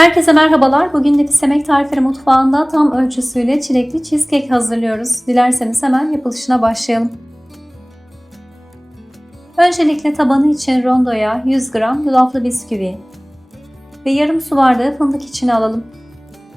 Herkese merhabalar. Bugün Nefis Yemek Tarifleri Mutfağı'nda tam ölçüsüyle çilekli cheesecake hazırlıyoruz. Dilerseniz hemen yapılışına başlayalım. Öncelikle tabanı için rondoya 100 gram yulaflı bisküvi ve yarım su bardağı fındık içine alalım.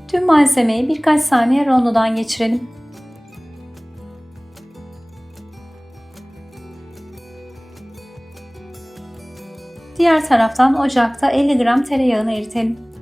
Tüm malzemeyi birkaç saniye rondodan geçirelim. Diğer taraftan ocakta 50 gram tereyağını eritelim.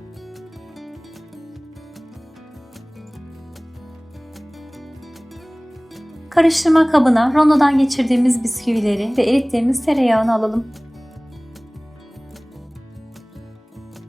Karıştırma kabına rondodan geçirdiğimiz bisküvileri ve erittiğimiz tereyağını alalım.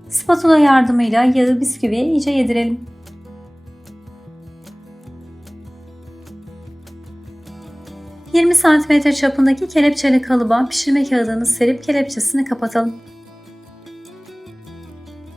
Spatula yardımıyla yağı bisküviye iyice yedirelim. ...20 cm çapındaki kelepçeli kalıba pişirme kağıdını serip kelepçesini kapatalım.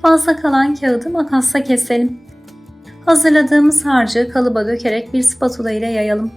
Fazla kalan kağıdı makasla keselim. Hazırladığımız harcı kalıba dökerek bir spatula ile yayalım.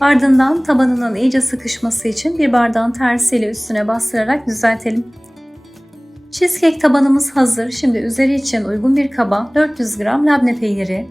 Ardından tabanının iyice sıkışması için bir bardağın tersiyle üstüne bastırarak düzeltelim. Cheesecake tabanımız hazır. Şimdi üzeri için uygun bir kaba 400 gram labne peyniri,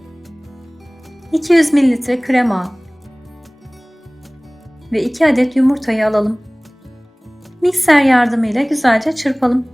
200 ml krema ve 2 adet yumurtayı alalım. Mikser yardımıyla güzelce çırpalım.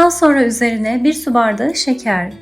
Daha sonra üzerine 1 su bardağı şeker,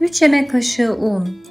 3 yemek kaşığı un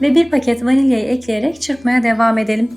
ve 1 paket vanilyayı ekleyerek çırpmaya devam edelim.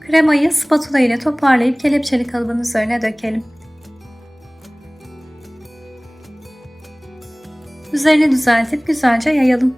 Kremayı spatula ile toparlayıp kelepçeli kalıbın üzerine dökelim. Üzerini düzeltip güzelce yayalım.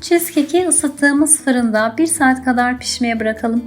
Cheesecake'i ısıttığımız fırında 1 saat kadar pişmeye bırakalım.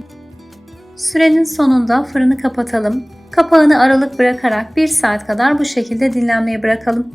Sürenin sonunda fırını kapatalım. Kapağını aralık bırakarak 1 saat kadar bu şekilde dinlenmeye bırakalım.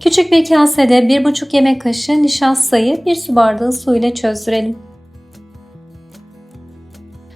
Küçük bir kasede 1,5 yemek kaşığı nişastayı 1 su bardağı su ile çözdürelim.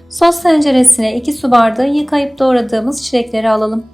Sos tenceresine 2 su bardağı yıkayıp doğradığımız çilekleri alalım.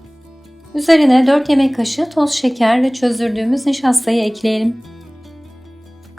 Üzerine 4 yemek kaşığı toz şeker ve çözdürdüğümüz nişastayı ekleyelim.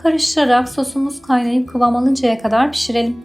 Karıştırarak sosumuz kaynayıp kıvam alıncaya kadar pişirelim.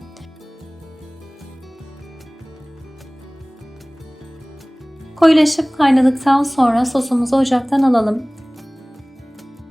Koyulaşıp kaynadıktan sonra sosumuzu ocaktan alalım.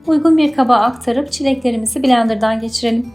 Uygun bir kaba aktarıp çileklerimizi blenderdan geçirelim.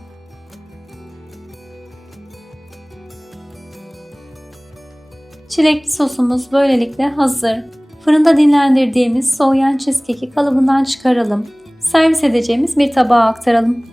Çilekli sosumuz böylelikle hazır. Fırında dinlendirdiğimiz soğuyan cheesecake'i kalıbından çıkaralım. Servis edeceğimiz bir tabağa aktaralım.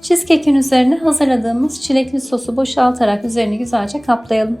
Cheesecake'in üzerine hazırladığımız çilekli sosu boşaltarak üzerini güzelce kaplayalım.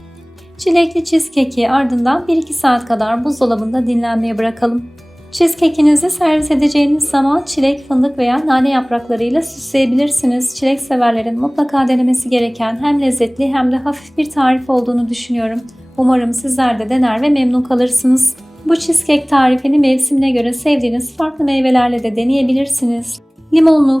Çilekli cheesecake'i ardından 1-2 saat kadar buzdolabında dinlenmeye bırakalım. Cheesecake'inizi servis edeceğiniz zaman çilek, fındık veya nane yapraklarıyla süsleyebilirsiniz. Çilek severlerin mutlaka denemesi gereken hem lezzetli hem de hafif bir tarif olduğunu düşünüyorum. Umarım sizler de dener ve memnun kalırsınız. Bu cheesecake tarifini mevsimine göre sevdiğiniz farklı meyvelerle de deneyebilirsiniz. Limonlu,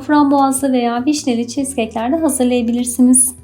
frambuazlı veya vişneli cheesecake'ler de hazırlayabilirsiniz.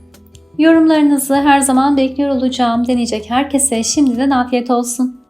Yorumlarınızı her zaman bekliyor olacağım. Deneyecek herkese şimdiden afiyet olsun.